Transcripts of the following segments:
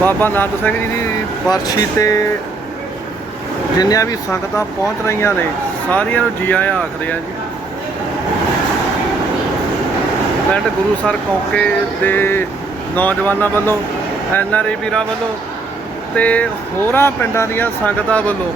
ਬਾਬਾ ਨਾਨਕ ਸਿੰਘ ਜੀ ਦੀ ਵਰਸ਼ੀ ਤੇ ਜਿੰਨੀਆਂ ਵੀ ਸੰਗਤਾਂ ਪਹੁੰਚ ਰਹੀਆਂ ਨੇ, ਸਾਰੀਆਂ ਨੂੰ ਜੀ ਆਇਆਂ ਆਖਦੇ ਆ ਜੀ। ਪਿੰਡ ਗੁਰੂਸਰ ਕੌਕੇ ਦੇ ਨੌਜਵਾਨਾਂ ਵੱਲੋਂ, ਐਨ ਆਰ ਆਈ ਵੀਰਾਂ ਵੱਲੋਂ ਤੇ ਹੋਰਾਂ ਪਿੰਡਾਂ ਦੀਆਂ ਸੰਗਤਾਂ ਵੱਲੋਂ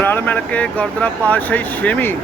ਰਲ ਮਿਲ ਕੇ ਗੁਰਦੁਆਰਾ ਪਾਤਸ਼ਾਹੀ ਛੇਵੀਂ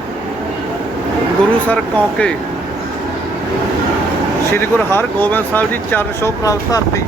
ਗੁਰੂਸਰ ਕੌਕੇ, ਸ੍ਰੀ ਗੁਰੂ ਹਰਗੋਬਿੰਦ ਸਾਹਿਬ ਜੀ ਚਰਨ ਛੋਹ ਪ੍ਰਾਪਤ ਧਰਤੀ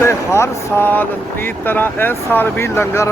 ਤੇ ਹਰ ਸਾਲ ਦੀ ਤਰ੍ਹਾਂ ਇਸ ਸਾਲ ਵੀ ਲੰਗਰ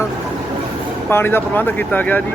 ਪਾਣੀ ਦਾ ਪ੍ਰਬੰਧ ਕੀਤਾ ਗਿਆ ਜੀ।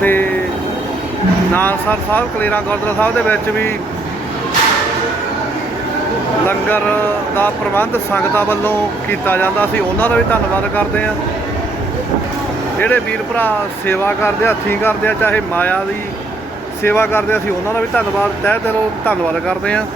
ਤੇ ਨਾਨਸਰ ਸਾਹਿਬ ਕਲੇਰਾਂ ਗੁਰਦੁਆਰਾ ਸਾਹਿਬ ਦੇ ਵਿੱਚ ਵੀ ਲੰਗਰ ਦਾ ਪ੍ਰਬੰਧ ਸੰਗਤਾਂ ਵੱਲੋਂ ਕੀਤਾ ਜਾਂਦਾ ਸੀ। ਉਹਨਾਂ ਦਾ ਵੀ ਧੰਨਵਾਦ ਕਰਦੇ ਆ ਜਿਹੜੇ ਵੀਰ ਭਰਾ ਸੇਵਾ ਕਰਦੇ ਆ, ਹੱਥੀਂ ਕਰਦੇ ਆ ਚਾਹੇ ਮਾਇਆ ਦੀ ਸੇਵਾ ਕਰਦੇ ਆ, ਅਸੀਂ ਉਹਨਾਂ ਦਾ ਵੀ ਧੰਨਵਾਦ ਤਹਿ ਦਿਲੋਂ ਧੰਨਵਾਦ ਕਰਦੇ ਆ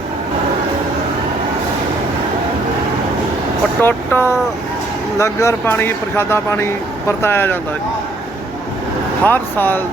ਅਟੁੱਟ ਲੰਗਰ ਪਾਣੀ, ਪ੍ਰਸ਼ਾਦਾ ਪਾਣੀ ਵਰਤਾਇਆ ਜਾਂਦਾ ਹੈ। ਹਰ ਸਾਲ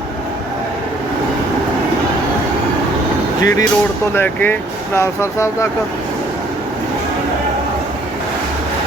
ਜੀਡੀ ਰੋਡ ਤੋਂ ਲੈ ਕੇ ਨਾਗਸਰ ਸਾਹਿਬ ਤੱਕ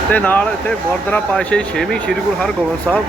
ਤੇ ਨਾਲ ਇੱਥੇ ਗੁਰਦੁਆਰਾ ਪਾਤਸ਼ਾਹੀ ਛੇਵੀਂ ਸ੍ਰੀ ਗੁਰੂ ਹਰਗੋਬਿੰਦ ਸਾਹਿਬ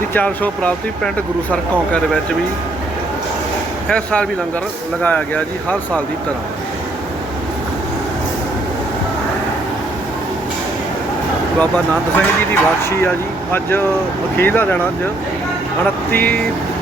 ਦੀ 400 ਪ੍ਰਾਪਤੀ ਪਿੰਡ ਗੁਰੂਸਰ ਕੌਂਕਾ ਦੇ ਵਿੱਚ ਵੀ ਇਸ ਸਾਲ ਵੀ ਲੰਗਰ ਲਗਾਇਆ ਗਿਆ ਜੀ, ਹਰ ਸਾਲ ਦੀ ਤਰ੍ਹਾਂ। ਬਾਬਾ ਨੰਦ ਸਿੰਘ ਜੀ ਦੀ ਵਾਰਸ਼ੀ ਆ ਜੀ। ਅੱਜ ਅਖੀਰ ਦਾ ਦਿਨ ਅੱਜ। 29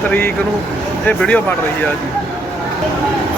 ਤਰੀਕ ਨੂੰ ਇਹ ਵੀਡੀਓ ਬਣ ਰਹੀ ਆ ਜੀ।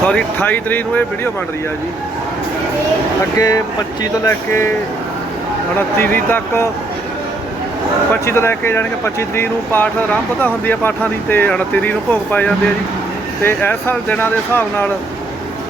ਸੌਰੀ 28 ਤਰੀਕ ਨੂੰ ਇਹ ਵੀਡੀਓ ਬਣ ਰਹੀ ਆ ਜੀ। ਅੱਗੇ 25 ਤੋਂ ਲੈ ਕੇ 29 ਤਰੀਕ ਤੱਕ 25 ਤੋਂ ਲੈ ਕੇ ਜਾਣੀ ਕਿ 25 ਤਰੀਕ ਨੂੰ ਪਾਠ ਆਰੰਭ ਤਾਂ ਹੁੰਦੀ ਆ ਪਾਠਾਂ ਦੀ ਤੇ 29 ਤਰੀਕ ਨੂੰ ਭੋਗ ਪਾਏ ਜਾਂਦੇ ਆ ਜੀ। ਤੇ ਇਸ ਸਾਲ ਦਿਨਾਂ ਦੇ ਹਿਸਾਬ ਨਾਲ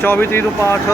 24 ਤਰੀਕ ਨੂੰ ਪਾਠ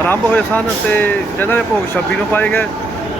ਆਰੰਭ ਹੋਏ ਸਨ ਤੇ ਜਿਹਨਾਂ ਦੇ ਭੋਗ 26 ਨੂੰ ਪਾਏ ਗਏ।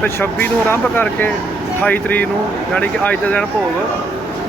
ਤੇ 26 ਨੂੰ ਆਰੰਭ ਕਰਕੇ 28 ਤਰੀਕ ਨੂੰ ਜਾਣੀ ਕਿ ਅੱਜ ਦੇ ਦਿਨ ਭੋਗ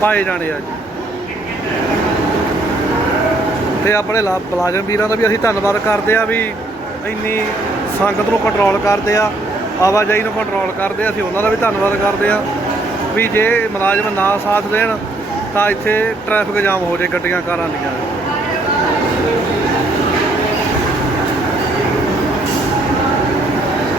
ਪਾਏ ਜਾਣੇ ਆ ਜੀ। ਤੇ ਆਪਣੇ ਲਾ- ਮੁਲਾਜ਼ਮ ਵੀਰਾਂ ਦਾ ਵੀ ਅਸੀਂ ਧੰਨਵਾਦ ਕਰਦੇ ਆ ਵੀ ਇੰਨੀ ਸੰਗਤ ਨੂੰ ਕੰਟਰੋਲ ਕਰਦੇ ਆ, ਆਵਾਜਾਈ ਨੂੰ ਕੰਟਰੋਲ ਕਰਦੇ ਆ, ਅਸੀਂ ਉਹਨਾਂ ਦਾ ਵੀ ਧੰਨਵਾਦ ਕਰਦੇ ਆ ਵੀ ਜੇ ਮੁਲਾਜ਼ਮ ਨਾ ਸਾਥ ਦੇਣ ਤਾਂ ਇੱਥੇ ਟ੍ਰੈਫਿਕ ਜਾਮ ਹੋ ਜੇ ਗੱਡੀਆਂ ਕਾਰਾਂ ਦੀਆਂ।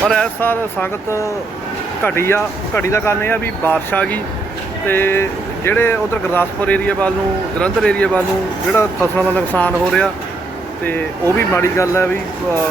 ਪਰ ਇਸ ਸਾਲ ਸੰਗਤ ਘਟੀ ਆ, ਘਟੀ ਦਾ ਕਾਰਨ ਇਹ ਆ ਵੀ ਬਾਰਿਸ਼ ਆ ਗਈ ਤੇ ਜਿਹੜੇ ਉਧਰ ਗੁਰਦਾਸਪੁਰ ਏਰੀਆ ਵੱਲ ਨੂੰ, ਜਲੰਧਰ ਏਰੀਆ ਵੱਲ ਨੂੰ ਜਿਹੜਾ ਫਸਲਾਂ ਦਾ ਨੁਕਸਾਨ ਹੋ ਰਿਹਾ ਤੇ ਉਹ ਵੀ ਮਾੜੀ ਗੱਲ ਹੈ ਵੀ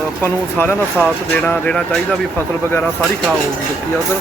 ਆਪਾਂ ਨੂੰ ਸਾਰਿਆਂ ਦਾ ਸਾਥ ਦੇਣਾ ਦੇਣਾ ਚਾਹੀਦਾ ਵੀ ਫਸਲ ਵਗੈਰਾ ਸਾਰੀ ਖਰਾਬ ਹੋ ਗਈ ਆ ਉਧਰ।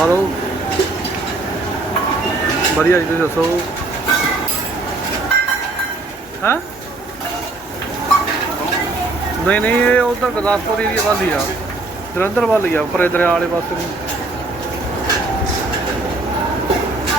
ਹਲੋ। ਵਧੀਆ ਜੀ, ਤੁਸੀਂ ਦੱਸੋ? ਹਾਂ? ਨਹੀਂ ਨਹੀਂ, ਇਹ ਉਧਰ ਗੁਰਦਾਸਪੁਰ ਏਰੀਆ ਵੱਲ ਹੀ ਆ। ਜਲੰਧਰ ਵੱਲ ਹੀ ਆ ਪਰੇ ਦਰਿਆ ਵਾਲੇ ਪਾਸੇ ਨੂੰ।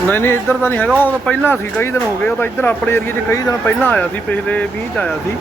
ਨਹੀਂ ਨਹੀਂ, ਇੱਧਰ ਤਾਂ ਨਹੀਂ ਹੈਗਾ। ਉਹ ਤਾਂ ਪਹਿਲਾਂ ਸੀ, ਕਈ ਦਿਨ ਹੋ ਗਏ। ਉਹ ਤਾਂ ਇੱਧਰ ਆਪਣੇ ਏਰੀਆ 'ਚ ਕਈ ਦਿਨ ਪਹਿਲਾਂ ਆਇਆ ਸੀ, ਪਿਛਲੇ 20 ਚ ਆਇਆ ਸੀ।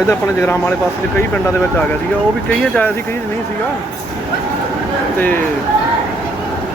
ਇੱਧਰ ਆਪਣੇ ਜਗਰਾਮ ਵਾਲੇ ਪਾਸੇ 'ਚ ਕਈ ਪਿੰਡਾਂ ਦੇ ਵਿੱਚ ਆ ਗਿਆ ਸੀਗਾ। ਉਹ ਵੀ ਕਈਆਂ 'ਚ ਆਇਆ ਸੀ ਕਈ 'ਚ ਨਹੀਂ ਸੀਗਾ। ਤੇ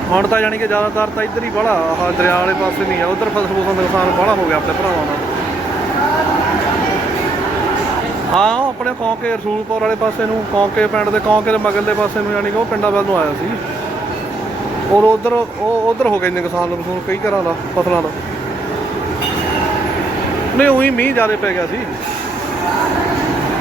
ਹੁਣ ਤਾਂ ਜਾਣੀ ਕਿ ਜ਼ਿਆਦਾਤਰ ਤਾਂ ਇੱਧਰ ਹੀ ਬੜਾ, ਆਹ ਦਰਿਆ ਵਾਲੇ ਪਾਸੇ ਨਹੀਂ ਆ। ਉਧਰ ਫਸਲ ਫਸਲ ਦਾ ਨੁਕਸਾਨ ਬੜਾ ਹੋ ਗਿਆ ਆਪਣੇ ਭਰਾਵਾਂ ਨਾਲ ਹਾਂ, ਉਹ ਆਪਣੇ ਕੌਂਕੇ, ਰਸੂਲਪੁਰ ਵਾਲੇ ਪਾਸੇ ਨੂੰ, ਕੌਂਕੇ ਪਿੰਡ ਦੇ, ਕੌਂਕੇ ਦੇ ਮਗਰਲੇ ਪਾਸੇ ਨੂੰ ਯਾਨੀ ਕਿ ਉਹ ਪਿੰਡਾਂ ਵੱਲ ਨੂੰ ਆਇਆ ਸੀ। ਔਰ ਉਧਰ, ਉਹ ਉਧਰ ਹੋ ਗਏ ਨੁਕਸਾਨ ਨੁਕਸਾਨ ਕਈ ਘਰਾਂ ਦਾ, ਫਸਲਾਂ ਦਾ। ਨਹੀਂ, ਉਹੀ ਮੀਂਹ ਜ਼ਿਆਦਾ ਪੈ ਗਿਆ ਸੀ।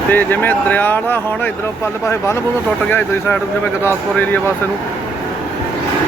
ਤੇ ਜਿਵੇਂ ਦਰਿਆ ਦਾ ਹੁਣ ਇਧਰ ਪੱਲ ਪਾਸੇ ਬੰਨ ਬੁੰਨ ਟੁੱਟ ਗਿਆ ਇਧਰ ਦੀ ਸਾਈਡ ਜਿਵੇਂ ਗੁਰਦਾਸਪੁਰ ਏਰੀਆ ਪਾਸੇ ਨੂੰ।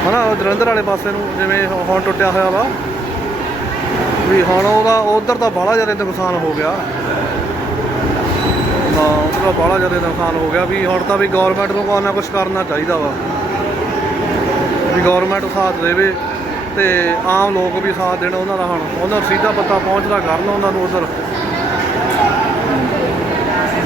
ਹਨਾ, ਉਹ ਜਲੰਧਰ ਵਾਲੇ ਪਾਸੇ ਨੂੰ, ਜਿਵੇਂ ਹੁਣ ਟੁੱਟਿਆ ਹੋਇਆ ਵਾ। ਵੀ ਹੁਣ ਉਹਦਾ, ਉਧਰ ਦਾ ਬਾਹਲਾ ਜ਼ਿਆਦਾ ਨੁਕਸਾਨ ਹੋ ਗਿਆ। ਨਾ ਉਹਦਾ ਬਾਹਲਾ ਜ਼ਿਆਦਾ ਨੁਕਸਾਨ ਹੋ ਗਿਆ ਵੀ ਹੁਣ ਤਾਂ ਵੀ ਗਵਰਨਮੈਂਟ ਨੂੰ ਕੋਈ ਨਾ ਕੁਝ ਕਰਨਾ ਚਾਹੀਦਾ ਵਾ। ਵੀ ਗਵਰਨਮੈਂਟ ਸਾਥ ਦੇਵੇ ਤੇ ਆਮ ਲੋਕ ਵੀ ਸਾਥ ਦੇਣ ਉਹਨਾਂ ਦਾ ਹੁਣ। ਉਹਨਾਂ ਨੂੰ ਸਿੱਧਾ ਪਤਾ ਪਹੁੰਚਦਾ ਕਰਨ ਉਹਨਾਂ ਨੂੰ ਉਧਰ।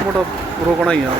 ਮੋਟਾ ਰੋਕਣਾ ਹੀ ਆ।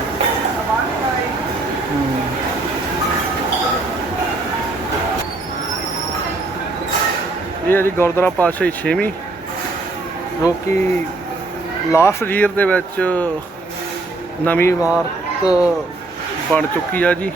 ਇਹ ਹੈ ਜੀ ਗੁਰਦੁਆਰਾ ਪਾਤਸ਼ਾਹੀ ਛੇਵੀਂ, ਜੋ ਕਿ ਲਾਸਟ ਈਅਰ ਦੇ ਵਿੱਚ ਨਵੀਂ ਇਮਾਰਤ ਬਣ ਚੁੱਕੀ ਆ ਜੀ।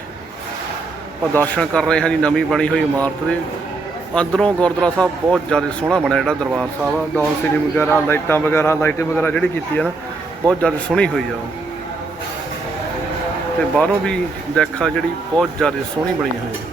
ਆਪਾਂ ਦਰਸ਼ਨ ਕਰ ਰਹੇ ਹਾਂ ਜੀ ਨਵੀਂ ਬਣੀ ਹੋਈ ਇਮਾਰਤ ਦੇ। ਅੰਦਰੋਂ ਗੁਰਦੁਆਰਾ ਸਾਹਿਬ ਬਹੁਤ ਜ਼ਿਆਦਾ ਸੋਹਣਾ ਬਣਿਆ ਜਿਹੜਾ ਦਰਬਾਰ ਸਾਹਿਬ ਆ। ਡਾਊਨ ਸੀਲਿੰਗ ਵਗੈਰਾ ਲਾਈਟਾਂ ਵਗੈਰਾ ਲਾਈਟਿੰਗ ਵਗੈਰਾ ਜਿਹੜੀ ਕੀਤੀ ਆ ਨਾ ਬਹੁਤ ਜ਼ਿਆਦਾ ਸੋਹਣੀ ਹੋਈ ਆ। ਤੇ ਬਾਹਰੋਂ ਵੀ ਦੇਖਾ ਜਿਹੜੀ ਬਹੁਤ ਜ਼ਿਆਦਾ ਸੋਹਣੀ ਬਣੀ ਹੋਈ ਹੈ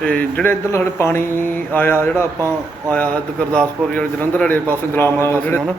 ਤੇ ਜਿਹੜੇ ਇੱਧਰ ਸਾਡੇ ਪਾਣੀ ਆਇਆ ਜਿਹੜਾ ਆਪਾਂ ਆਇਆ ਗੁਰਦਾਸਪੁਰ ਜਾਂ ਜਲੰਧਰ ਵਾਲੇ ਪਾਸੇ ਗ੍ਰਾਮ ਜਿਹੜੇ ਹਨ।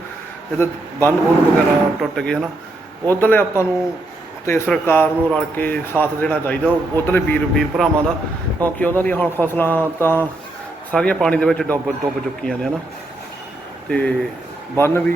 ਜਿੱਦਾਂ ਬੰਨ ਬੁੰਨ ਵਗੈਰਾ ਟੁੱਟ ਗਏ ਹਨਾ। ਉਧਰਲੇ ਆਪਾਂ ਨੂੰ ਤੇ ਸਰਕਾਰ ਨੂੰ ਰਲ ਕੇ ਸਾਥ ਦੇਣਾ ਚਾਹੀਦਾ, ਉਧਰਲੇ ਵੀਰ ਵੀਰ ਭਰਾਵਾਂ ਦਾ, ਕਿਉਂਕਿ ਉਹਨਾਂ ਦੀਆਂ ਹੁਣ ਫਸਲਾਂ ਤਾਂ ਸਾਰੀਆਂ ਪਾਣੀ ਦੇ ਵਿੱਚ ਡੁੱਬ ਡੁੱਬ ਚੁੱਕੀਆਂ ਨੇ ਹਨਾ। ਤੇ ਬੰਨ ਵੀ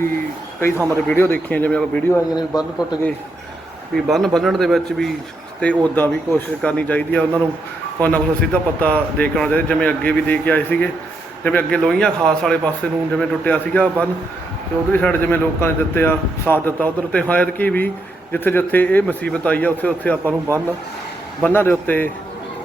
ਕਈ ਥਾਵਾਂ ਤੇ ਵੀਡੀਓ ਦੇਖੀਆਂ, ਜਿਵੇਂ ਆਪਾਂ ਵੀਡੀਓ ਆਈਆਂ ਨੇ ਵੀ ਬੰਨ ਟੁੱਟ ਗਏ, ਵੀ ਬੰਨ ਬੰਨਣ ਦੇ ਵਿੱਚ ਵੀ ਤੇ ਉਦਾਂ ਵੀ ਕੋਸ਼ਿਸ਼ ਕਰਨੀ ਚਾਹੀਦੀ ਆ ਉਹਨਾਂ ਨੂੰ। ਉਹਨਾਂ ਨਾ ਸਿੱਧਾ ਪੱਤਾ ਦੇ ਕੇ ਆਉਣਾ ਚਾਹੀਦਾ, ਜਿਵੇਂ ਅੱਗੇ ਵੀ ਦੇ ਕੇ ਆਏ ਸੀਗੇ ਜਿਵੇਂ ਅੱਗੇ ਲੋਹੀਆਂ ਖਾਸ ਵਾਲੇ ਪਾਸੇ ਨੂੰ ਜਿਵੇਂ ਟੁੱਟਿਆ ਸੀਗਾ ਬੰਨ, ਤੇ ਉਧਰਲੀ ਸਾਈਡ ਜਿਵੇਂ ਲੋਕਾਂ ਨੇ ਦਿੱਤੇ ਆ, ਸਾਥ ਦਿੱਤਾ। ਉਧਰ ਤੇ ਹਾਇਰ ਕੀ ਵੀ ਜਿੱਥੇ ਜਿੱਥੇ ਇਹ ਮੁਸੀਬਤ ਆਈ ਆ, ਉੱਥੇ ਉੱਥੇ ਆਪਾਂ ਨੂੰ ਬੰਨ, ਬੰਨਾਂ ਦੇ ਉੱਤੇ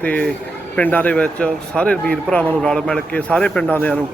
ਤੇ ਪਿੰਡਾਂ ਦੇ ਵਿੱਚ ਸਾਰੇ ਵੀਰ ਭਰਾਵਾਂ ਨੂੰ ਰਲ ਮਿਲ ਕੇ ਸਾਰੇ ਪਿੰਡਾਂ ਦਿਆਂ ਨੂੰ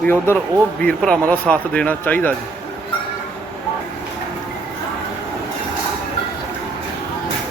ਵੀ ਉਧਰ ਉਹ ਵੀਰ ਭਰਾਵਾਂ ਦਾ ਸਾਥ ਦੇਣਾ ਚਾਹੀਦਾ ਜੀ।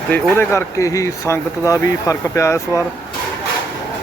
ਤੇ ਉਹਦੇ ਕਰਕੇ ਹੀ ਸੰਗਤ ਦਾ ਵੀ ਫ਼ਰਕ ਪਿਆ ਇਸ ਵਾਰ।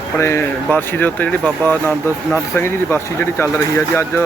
ਆਪਣੇ ਬਾਰਸ਼ੀ ਦੇ ਉੱਤੇ ਜਿਹੜੀ ਬਾਬਾ ਆਨੰਦ ਆਨੰਦ ਸਿੰਘ ਜੀ ਦੀ ਬਾਰਸ਼ੀ ਜਿਹੜੀ ਚੱਲ ਰਹੀ ਹੈ ਜੀ, ਅੱਜ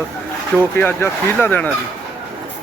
ਜੋ ਕਿ ਅੱਜ ਅਖੀਰਲਾ ਦਿਨ ਹੈ ਜੀ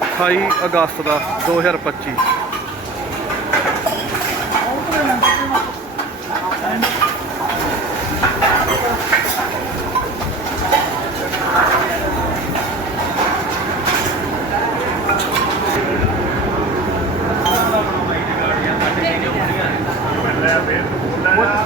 28 ਅਗਸਤ ਦਾ 2025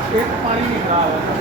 ਤੇ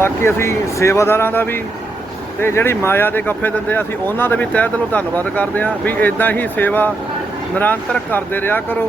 ਬਾਕੀ ਅਸੀਂ ਸੇਵਾਦਾਰਾਂ ਦਾ ਵੀ ਤੇ ਜਿਹੜੀ ਮਾਇਆ ਦੇ ਗੱਫੇ ਦਿੰਦੇ ਆ, ਅਸੀਂ ਉਹਨਾਂ ਦਾ ਵੀ ਤਹਿ ਦਿਲੋਂ ਧੰਨਵਾਦ ਕਰਦੇ ਆ ਵੀ ਇਦਾਂ ਹੀ ਸੇਵਾ ਨਿਰੰਤਰ ਕਰਦੇ ਰਿਹਾ ਕਰੋ।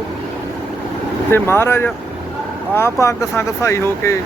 ਤੇ ਮਹਾਰਾਜ, ਆਪ ਅੰਗ ਸੰਗ ਸਹਾਈ ਹੋ ਕੇ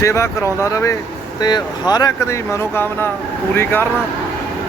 ਸੇਵਾ ਕਰਾਉਂਦਾ ਰਵੇ ਤੇ ਹਰ ਇੱਕ ਦੀ ਮਨੋਕਾਮਨਾ ਪੂਰੀ ਕਰਨ,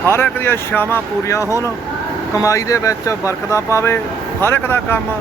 ਹਰ ਇੱਕ ਦੀਆਂ ਇੱਛਾਵਾਂ ਪੂਰੀਆਂ ਹੋਣ, ਕਮਾਈ ਦੇ ਵਿੱਚ ਬਰਕਤਾਂ ਪਾਵੇ, ਹਰ ਇੱਕ ਦਾ ਕੰਮ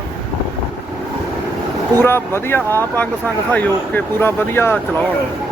ਪੂਰਾ ਵਧੀਆ, ਆਪ ਅੰਗ ਸੰਗ ਸਹਾਈ ਹੋ ਕੇ ਪੂਰਾ ਵਧੀਆ ਚਲਾਉਣ।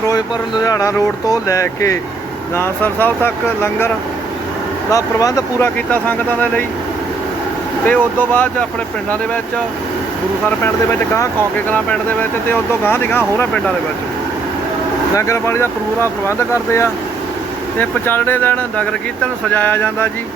ਫਿਰੋਜ਼ਪੁਰ, ਲੁਧਿਆਣਾ ਰੋਡ ਤੋਂ ਲੈ ਕੇ ਨਾਨਸਰ ਸਾਹਿਬ ਤੱਕ ਲੰਗਰ ਦਾ ਪ੍ਰਬੰਧ ਪੂਰਾ ਕੀਤਾ ਸੰਗਤਾਂ ਦੇ ਲਈ। ਤੇ ਉਸ ਤੋਂ ਬਾਅਦ ਆਪਣੇ ਪਿੰਡਾਂ ਦੇ ਵਿੱਚ ਗੁਰੂਸਰ ਪਿੰਡ ਦੇ ਵਿੱਚ ਗਾਂ ਕੌਂਕੇ ਕਲਾਂ ਪਿੰਡ ਦੇ ਵਿੱਚ ਤੇ ਉਸ ਤੋਂ ਗਾਂ ਦੀ ਗਾਂ ਹੋਰਾਂ ਪਿੰਡਾਂ ਦੇ ਵਿੱਚ। ਲੰਗਰ ਪਾਣੀ ਦਾ ਪੂਰਾ ਪ੍ਰਬੰਧ ਕਰਦੇ ਆ। ਤੇ ਪਚਾਲੜੇ ਦਿਨ ਨਗਰ ਕੀਰਤਨ ਸਜਾਇਆ ਜਾਂਦਾ ਜੀ।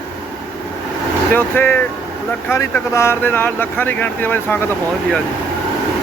ਤੇ ਉੱਥੇ ਲੱਖਾਂ ਦੀ ਤਕਦਾਰ ਦੇ ਨਾਲ ਲੱਖਾਂ ਦੀ ਗਿਣਤੀ ਵਿੱਚ ਸੰਗਤ ਪਹੁੰਚਦੀ ਆ ਜੀ।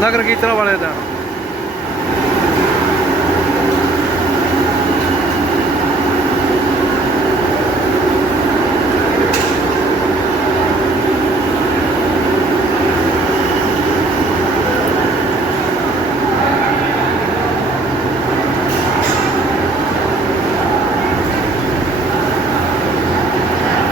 ਨਗਰ ਕੀਰਤਨ ਵਾਲੇ ਦਿਨ।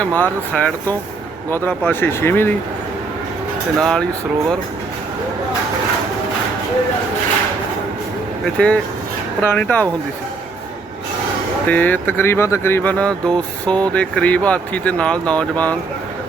ਇਹ ਹੈ ਮਾਰ ਸਾਈਡ ਤੋਂ ਗੋਦਰਾ ਪਾਸ਼ੇ ਛੇਵੀਂ ਦੀ, ਤੇ ਨਾਲ ਹੀ ਸਰੋਵਰ। ਇੱਥੇ ਪੁਰਾਣੀ ਢਾਬ ਹੁੰਦੀ ਸੀ। ਤੇ ਤਕਰੀਬਨ ਤਕਰੀਬਨ 200 ਦੇ ਕਰੀਬ ਹਾਥੀ ਤੇ ਨਾਲ ਨੌਜਵਾਨ,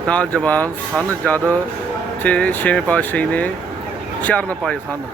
ਨਾਲ ਜਵਾਨ ਸਨ, ਜਦ ਇੱਥੇ ਛੇਵੇਂ ਪਾਤਸ਼ਾਹੀ ਨੇ ਚਰਨ ਪਾਏ ਸਨ।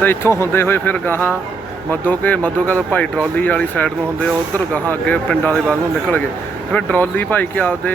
ਤੇ ਇੱਥੋਂ ਹੁੰਦੇ ਹੋਏ ਫਿਰ ਗਾਹਾਂ ਮੱਦੋਕੇ ਮੱਦੋਕੇ ਤੋਂ ਭਾਈ ਟਰਾਲੀ ਵਾਲੀ ਸਾਈਡ ਨੂੰ ਹੁੰਦੇ ਆ, ਉਧਰ ਗਾਹਾਂ ਅੱਗੇ ਪਿੰਡਾਂ ਦੇ ਵੱਲ ਨੂੰ ਨਿਕਲ ਗਏ। ਫਿਰ ਟਰਾਲੀ ਭਾਈ ਕੇ ਆਪਦੇ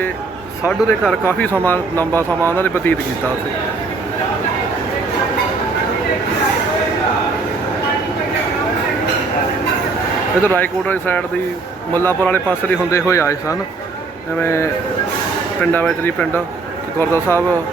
ਸਾਡੂ ਦੇ ਘਰ ਕਾਫੀ ਸਮਾਂ, ਲੰਬਾ ਸਮਾਂ ਉਹਨਾਂ ਨੇ ਬਤੀਤ ਕੀਤਾ ਉੱਥੇ। ਇਧਰ ਰਾਏਕੋਟ ਵਾਲੀ ਸਾਈਡ ਦੀ ਮੁੱਲਾਪੁਰ ਵਾਲੇ ਪਾਸੇ ਦੀ ਹੁੰਦੇ ਹੋਏ ਆਏ ਸਨ। ਐਵੇਂ ਪਿੰਡਾਂ ਵਿੱਚ ਦੀ ਪਿੰਡ ਗੁਰਦੁਆਰਾ ਸਾਹਿਬ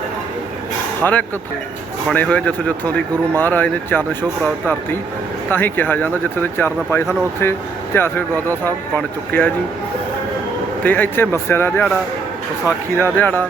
ਹਰ ਇੱਕ ਬਣੇ ਹੋਏ ਜਿੱਥੋਂ ਜਿੱਥੋਂ ਦੀ ਗੁਰੂ ਮਹਾਰਾਜ ਨੇ ਚਰਨ ਛੋਹ ਪ੍ਰਾਪਤ ਧਰਤੀ, ਤਾਂ ਹੀ ਕਿਹਾ ਜਾਂਦਾ ਜਿੱਥੇ ਦੇ ਚਰਨ ਪਾਏ ਸਨ। ਉੱਥੇ ਇਤਿਹਾਸਕ ਗੁਰਦੁਆਰਾ ਸਾਹਿਬ ਬਣ ਚੁੱਕਿਆ ਜੀ। ਤੇ ਇੱਥੇ ਮੱਸਿਆ ਦਾ ਦਿਹਾੜਾ, ਵਿਸਾਖੀ ਦਾ ਦਿਹਾੜਾ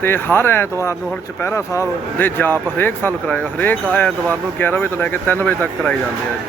ਤੇ ਹਰ ਐਤਵਾਰ ਨੂੰ ਹੁਣ ਚੁਪਹਿਰਾ ਸਾਹਿਬ ਦੇ ਜਾਪ ਹਰੇਕ ਸਾਲ ਕਰਾਏ ਹਰੇਕ ਐਤਵਾਰ ਨੂੰ 11 ਵਜੇ ਤੋਂ ਲੈ ਕੇ 3 ਵਜੇ ਤੱਕ ਕਰਾਏ ਜਾਂਦੇ ਆ ਜੀ।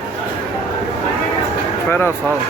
ਚੁਪਹਿਰਾ ਸਾਹਿਬ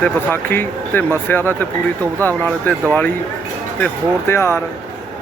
ਤੇ ਵਿਸਾਖੀ ਤੇ ਮੱਸਿਆ ਦਾ ਤੇ ਪੂਰੀ ਧੂਮਧਾਮ ਨਾਲ ਤੇ ਦੀਵਾਲੀ ਤੇ ਹੋਰ ਤਿਉਹਾਰ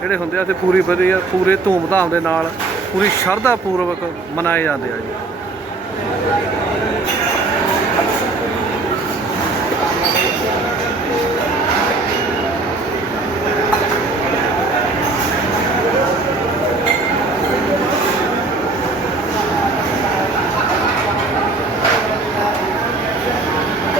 ਜਿਹੜੇ ਹੁੰਦੇ ਆ ਤੇ ਪੂਰੀ ਵਧੀਆ, ਪੂਰੇ ਧੂਮਧਾਮ ਦੇ ਨਾਲ, ਪੂਰੀ ਸ਼ਰਧਾ ਪੂਰਵਕ ਮਨਾਏ ਜਾਂਦੇ ਆ ਜੀ।